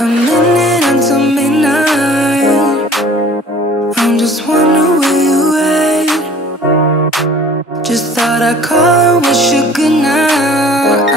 A minute until midnight. I'm just wondering where you at. Just thought I'd call and wish you good night.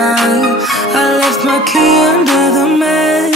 I left my key under the mat.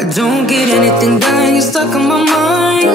I don't get anything done, you're stuck on my mind.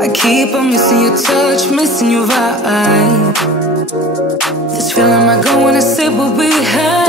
I keep on missing your touch, missing your vibe. This feeling might go when I say what we had.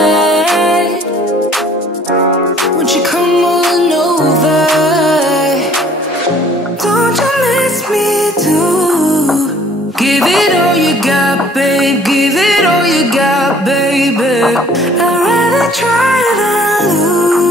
I'd rather try than lose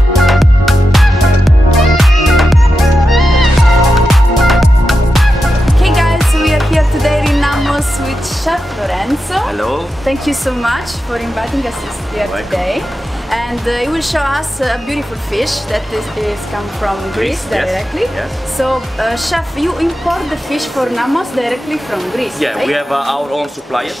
Lorenzo. Hello. Thank you so much for inviting us here Welcome. today. And uh, you will show us a beautiful fish that is, is come from Greece, Greece, directly. yes. So, uh, chef, you import the fish for Nammos directly from Greece, Yeah, right? we have uh, our own suppliers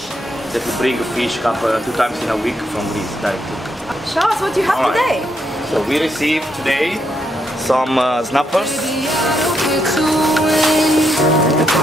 that we bring fish up uh, two times in a week from Greece directly. Show us what you have All right. today. So we received today some uh, snappers.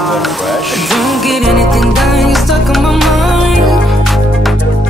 We're to win. Fresh. Don't get anything done, you're stuck on my mind.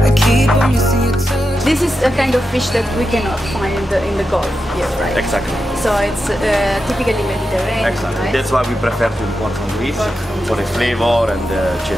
I keep on missing your touch. This is a kind of fish that we cannot find in the Gulf here, right? Exactly. So it's uh, typically Mediterranean, Exactly. right? That's why we prefer to import from Greece for the flavor and uh, etc.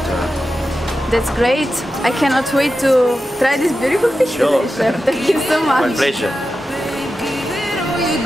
That's great. I cannot wait to try this beautiful fish Sure. today, chef. Thank you so much. My pleasure.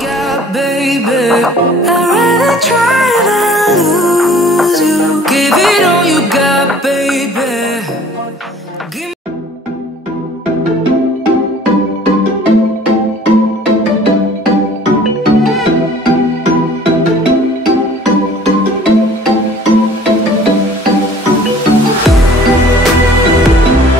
Got, baby. I'd rather try than lose you. Give it all you got, baby.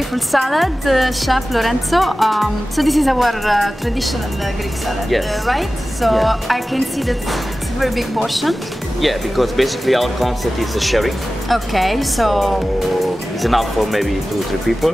Beautiful salad, uh, Chef Lorenzo. Um, so this is our uh, traditional uh, Greek salad, Yes. uh, right? So. I can see that it's a very big portion. Yeah, because basically our concept is a sharing. Okay, so So it's enough for maybe two, or three people.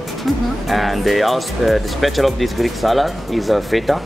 And the, our, uh, the special of this Greek salad is a feta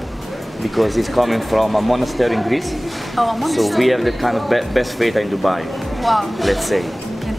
because it's coming from a monastery in Greece. oh, I'm So we have the kind of be- best feta in Dubai, wow, let's say.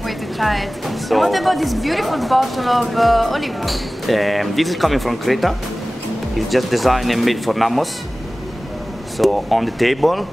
Wait to try it. So- what about this beautiful bottle of uh, olive oil? Um, this is coming from Creta. It's just designed and made for Nammos. So on the table,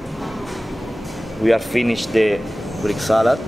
we are finished the Greek salad.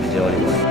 with the olive oil.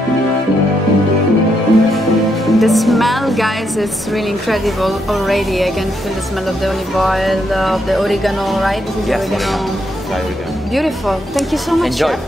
The smell, guys, is really incredible already. I can feel the smell of the olive oil, uh, of the oregano, right? This is Yes. Oregano. Beautiful. Thank you so much. Enjoy. Chef.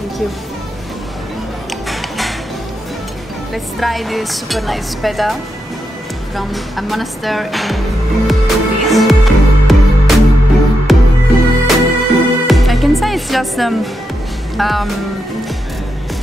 Thank you. Let's try this super nice feta from a monastery in Greece. I can say it's just um, um,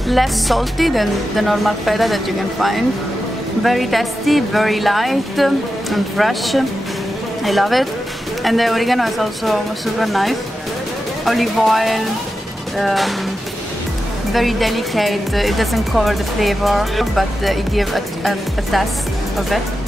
less salty than the normal feta that you can find. Very tasty, very light and fresh. I love it. And the oregano is also super nice. Olive oil, um, very delicate. It doesn't cover the flavor, but uh, it gives a, a, a taste of it.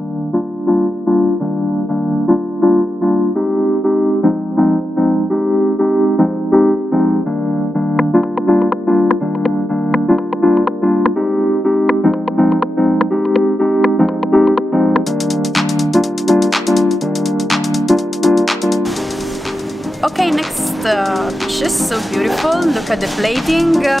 Uh, dishes, so beautiful. Look at the plating. Uh,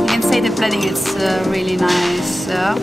you can say the plating is uh, really nice. Uh,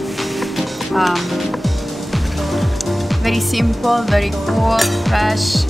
um, very simple, very cool, fresh.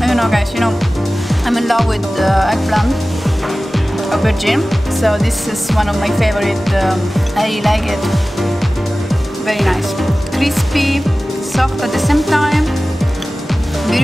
I don't know guys, you know, I'm in love with uh, eggplant aubergine. So this is one of my favorite. Um, I like it.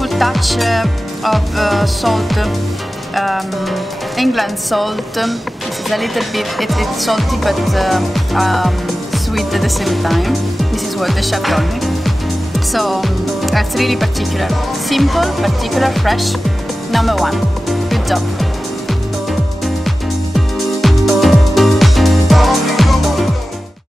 Beautiful touch uh, of uh, salt, um, England salt. This is a little bit. It, it's salty but uh, um, sweet at the same time. This is what the chef told me. So um, that's really particular. Simple, particular, fresh. Number one. Good job.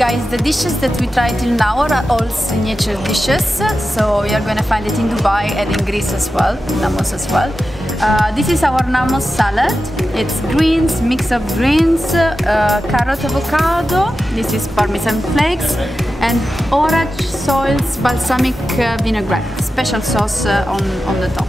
Guys, the dishes that we tried till now are all signature dishes. So you are going to find it in Dubai and in Greece as well, Nammos as well. Uh, this is our Nammos salad. It's greens, mix of greens, uh, carrot avocado. This is parmesan flakes and orange soils balsamic uh, vinaigrette. Special sauce uh, on, on the top.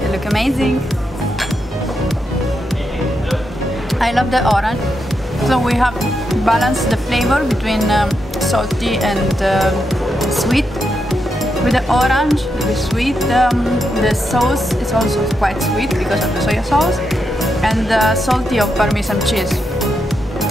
They look amazing. I love the orange. So we have balanced the flavor between um, salty and um sweet. With the orange, the sweet, um, the sauce is also quite sweet because of the soy sauce, and the salty of parmesan cheese.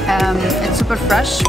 Um, it's super fresh.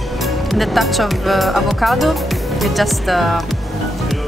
And the touch of uh, avocado is just uh,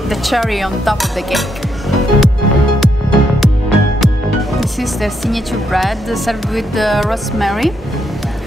the cherry on top of the cake. This is the signature bread served with uh, rosemary.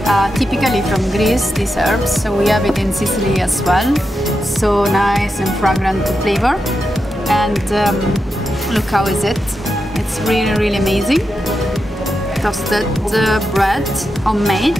Uh, typically from Greece, these herbs. So we have it in Sicily as well. So nice and fragrant flavor. And um, look how is it. It's really, really amazing. Toasted uh, bread, homemade.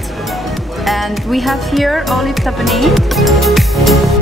And we have here olive tapenade.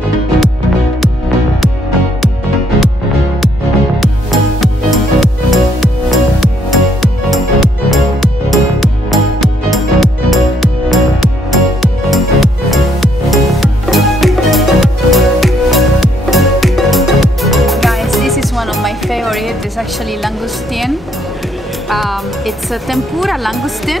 It's a tempura langoustine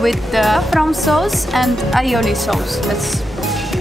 with uh, from sauce and aioli sauce. That's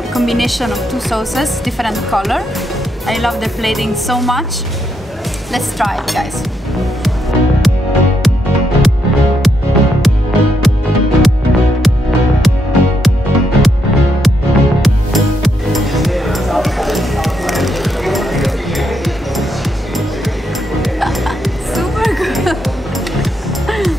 a combination of two sauces, different color. I love the plating so much. Let's try it, guys.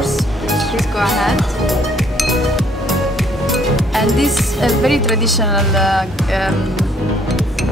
Course. Please go ahead. And this is very traditional uh, um,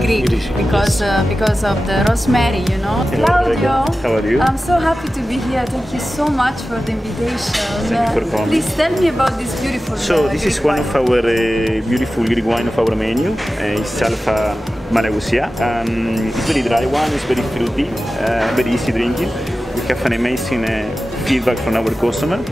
Greek because uh, because of the rosemary, you know. Claudio, How are you? I'm so happy to be here. Thank you so much for the invitation. Thank you for Uh, coming. Please tell me about this beautiful. So uh, this is one wine. of our uh, beautiful Greek wine of our menu. It's Alpha Maracusia. Um, it's very dry one, it's very fruity, uh, very easy drinking. We have an amazing uh, feedback from our customer.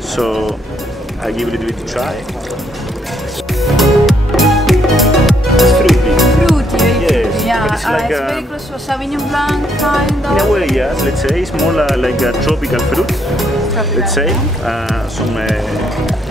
So I give it a little bit to try. It's fruity. Fruity, Yes. Yeah, it's uh, like it's a- very close to a Sauvignon Blanc kind of. In a way, yes, let's say it's more like a tropical fruit. Tropical, let's say uh, some uh,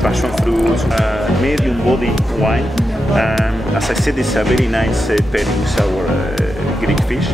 passion fruits, uh, medium body wine. And as I said, it's a very nice uh, pairing with our uh, Greek fish.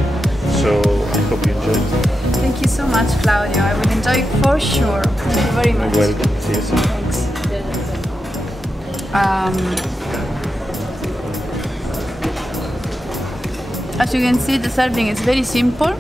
So I hope you enjoy it. Thank you so much, Claudio. I will enjoy it for sure. Thank you very much. You're welcome. See you soon. Thanks. Um, as you can see, the serving is very simple.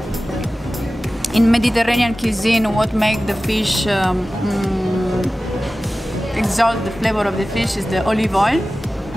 In Mediterranean cuisine, what makes the fish um, mm, exalt the flavor of the fish is the olive oil.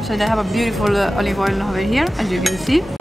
So they have a beautiful uh, olive oil over here, as you can see.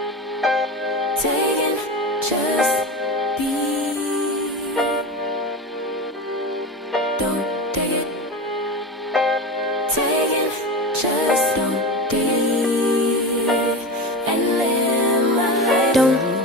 Just don't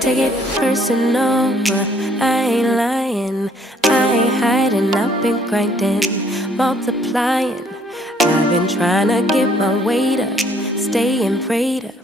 take it personal. I ain't lying. I ain't hiding. I've been grinding, multiplying. I've been trying to get my weight up, staying prayed up,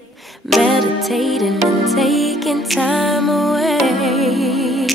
meditating and taking time away.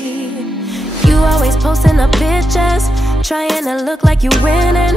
You always posting up pictures, trying to look like you're winning.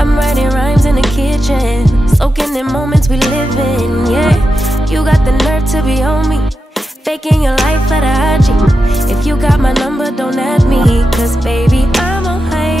I'm writing rhymes in the kitchen, soaking in moments we live in. Yeah, you got the nerve to be on me, faking your life for the IG. If you got my number, don't add me, cause baby, I'm on hiatus.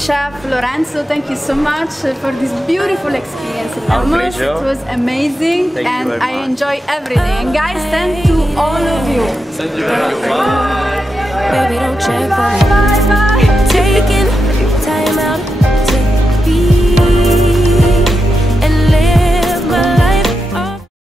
Chef Lorenzo, thank you so much for this beautiful experience. It was amazing thank and I enjoy everything. Guys, thank to all of you. Thank you very much. Bye. Baby, don't check bye, bye, bye. Taking time out.